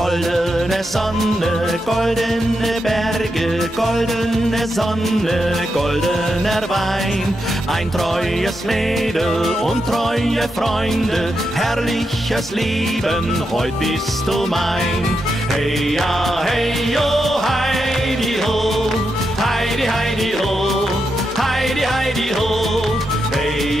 Goldene Sonne, goldene Berge, goldene Sonne, goldener Wein. Ein treues Mädel und treue Freunde, herrliches Leben, heut bist du mein. Hey ja, hey jo, Heidi ho, Heidi, Heidi ho, Heidi, Heidi ho. Hey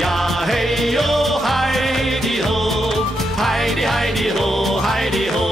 ja, hey jo, Heidi ho, Heidi, Heidi ho, Heidi ho.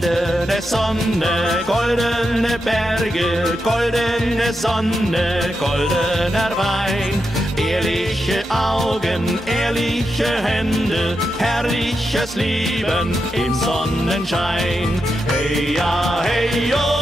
Goldene Sonne, goldene Berge, goldene Sonne, goldener Wein. Ehrliche Augen, ehrliche Hände, herrliches Leben im Sonnenschein. Hey ja, hey jo,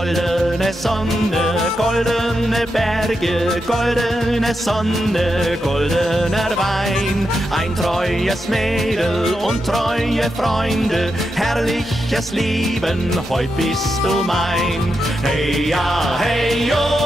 Goldene Sonne, goldene Berge, goldene Sonne, goldener Wein. Ein treues Mädel und treue Freunde, herrliches Leben, heut bist du mein. Hey ja, hey jo,